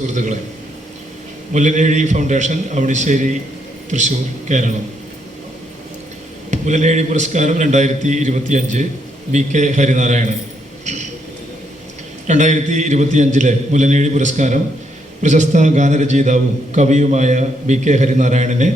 സുഹൃത്തുക്കളെ മുല്ലനേഴി ഫൗണ്ടേഷൻ അവണിശ്ശേരി തൃശ്ശൂർ കേരളം. മുല്ലനേഴി പുരസ്കാരം രണ്ടായിരത്തി ഇരുപത്തിയഞ്ച് ബി കെ ഹരിനാരായണൻ. രണ്ടായിരത്തി ഇരുപത്തിയഞ്ചിലെ മുല്ലനേഴി പുരസ്കാരം പ്രശസ്ത ഗാനരചയിതാവും കവിയുമായ ബി കെ ഹരിനാരായണനെ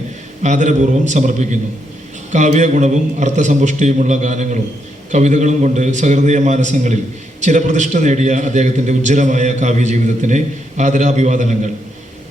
ആദരപൂർവം സമർപ്പിക്കുന്നു. കാവ്യഗുണവും അർത്ഥസമ്പുഷ്ടിയുമുള്ള ഗാനങ്ങളും കവിതകളും കൊണ്ട് സഹൃദയ മാനസങ്ങളിൽ ചിരപ്രതിഷ്ഠ നേടിയ അദ്ദേഹത്തിന്റെ ഉജ്ജ്വലമായ കാവ്യജീവിതത്തിന് ആദരാഭിവാദനങ്ങൾ.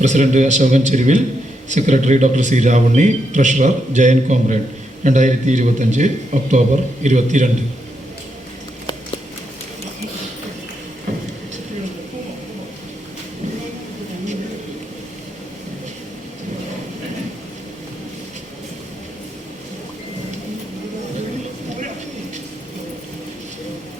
President Ashokan Cheruvil secretary doctor C Ravunni treasurer Jayan comrade. രണ്ടായിരത്തി ഇരുപത്തഞ്ച് ഒക്ടോബർ ഇരുപത്തിരണ്ട്.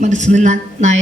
മധുസൂദൻ നാ- നായർ